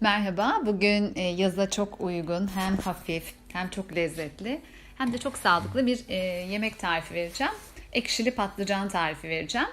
Merhaba, bugün e, yaza çok uygun, hem hafif, hem çok lezzetli, hem de çok sağlıklı bir e, yemek tarifi vereceğim. Ekşili patlıcan tarifi vereceğim.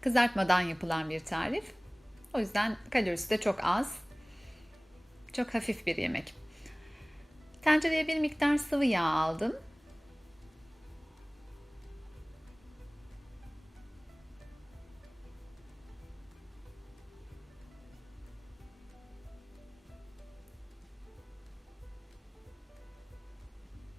Kızartmadan yapılan bir tarif. O yüzden kalorisi de çok az. Çok hafif bir yemek. Tencereye bir miktar sıvı yağ aldım.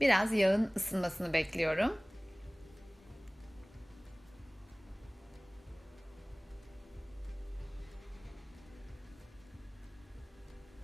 Biraz yağın ısınmasını bekliyorum.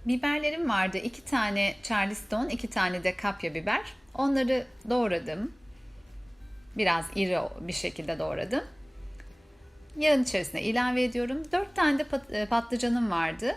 Biberlerim vardı. iki tane Charleston, iki tane de kapya biber. Onları doğradım. Biraz iri bir şekilde doğradım. Yağın içerisine ilave ediyorum. Dört tane de pat- patlıcanım vardı.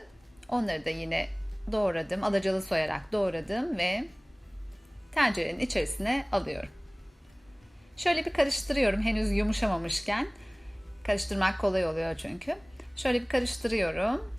Onları da yine doğradım. Alacalı soyarak doğradım ve tencerenin içerisine alıyorum. Şöyle bir karıştırıyorum henüz yumuşamamışken. Karıştırmak kolay oluyor çünkü. Şöyle bir karıştırıyorum.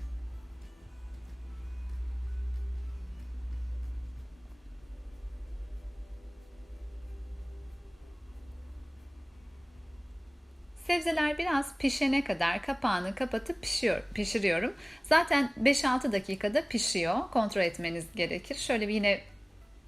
Sebzeler biraz pişene kadar kapağını kapatıp pişiyor, pişiriyorum. Zaten 5-6 dakikada pişiyor. Kontrol etmeniz gerekir. Şöyle bir yine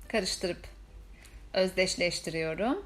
karıştırıp özdeşleştiriyorum.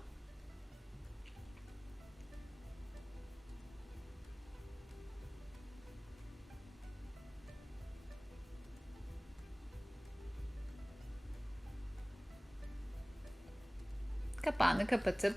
Kapağını kapatıp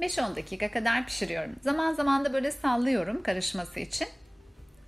5-10 dakika kadar pişiriyorum. Zaman zaman da böyle sallıyorum karışması için.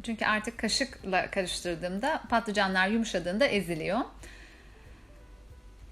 Çünkü artık kaşıkla karıştırdığımda patlıcanlar yumuşadığında eziliyor.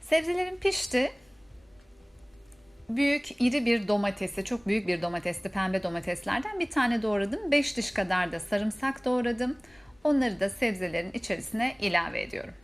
Sebzelerim pişti. Büyük, iri bir domatesi, çok büyük bir domatesti, pembe domateslerden bir tane doğradım. 5 diş kadar da sarımsak doğradım. Onları da sebzelerin içerisine ilave ediyorum.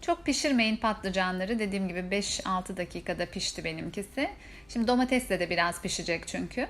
Çok pişirmeyin patlıcanları. Dediğim gibi 5-6 dakikada pişti benimkisi. Şimdi domatesle de biraz pişecek çünkü.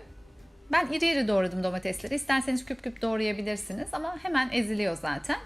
Ben iri iri doğradım domatesleri. İsterseniz küp küp doğrayabilirsiniz ama hemen eziliyor zaten.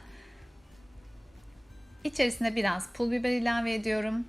İçerisine biraz pul biber ilave ediyorum.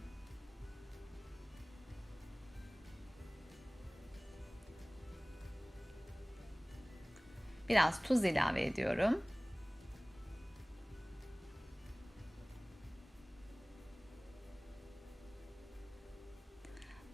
Biraz tuz ilave ediyorum.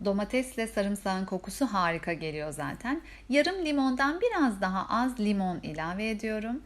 Domatesle sarımsağın kokusu harika geliyor zaten. Yarım limondan biraz daha az limon ilave ediyorum.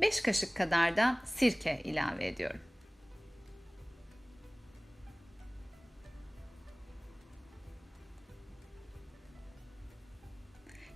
5 kaşık kadar da sirke ilave ediyorum.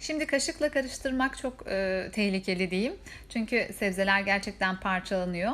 Şimdi kaşıkla karıştırmak çok e, tehlikeli diyeyim. Çünkü sebzeler gerçekten parçalanıyor.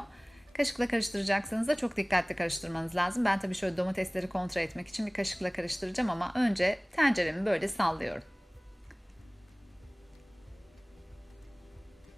Kaşıkla karıştıracaksınız da çok dikkatli karıştırmanız lazım. Ben tabii şöyle domatesleri kontrol etmek için bir kaşıkla karıştıracağım ama önce tenceremi böyle sallıyorum.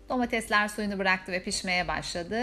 Domatesler suyunu bıraktı ve pişmeye başladı.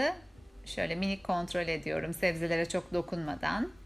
Şöyle minik kontrol ediyorum sebzelere çok dokunmadan.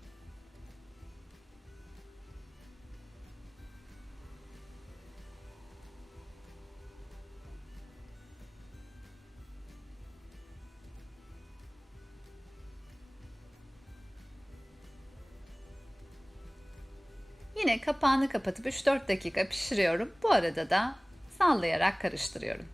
Yine kapağını kapatıp 3-4 dakika pişiriyorum. Bu arada da sallayarak karıştırıyorum.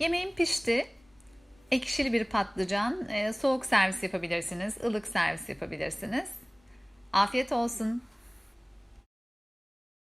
Yemeğim pişti. Ekşili bir patlıcan. Soğuk servis yapabilirsiniz, ılık servis yapabilirsiniz. Afiyet olsun.